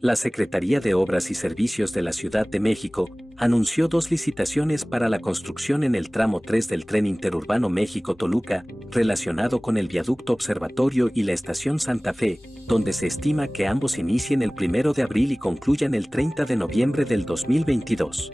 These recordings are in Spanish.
la Secretaría de Obras y Servicios de la Ciudad de México anunció dos licitaciones para la construcción en el tramo 3 del tren interurbano México-Toluca, relacionado con el viaducto Observatorio y la estación Santa Fe, donde se estima que ambos inicien el 1 de abril y concluyan el 30 de noviembre del 2022.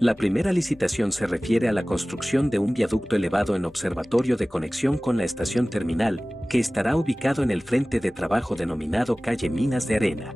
La primera licitación se refiere a la construcción de un viaducto elevado en observatorio de conexión con la estación terminal, que estará ubicado en el frente de trabajo denominado Calle Minas de Arena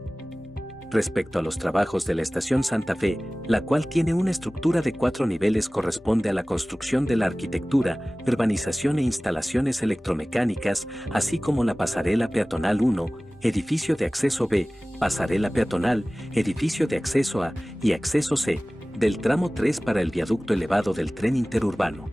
respecto a los trabajos de la estación Santa Fe, la cual tiene una estructura de cuatro niveles corresponde a la construcción de la arquitectura, urbanización e instalaciones electromecánicas, así como la pasarela peatonal 1, edificio de acceso B, pasarela peatonal, edificio de acceso A y acceso C, del tramo 3 para el viaducto elevado del tren interurbano.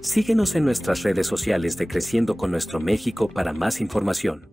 Síguenos en nuestras redes sociales de Creciendo con Nuestro México para más información.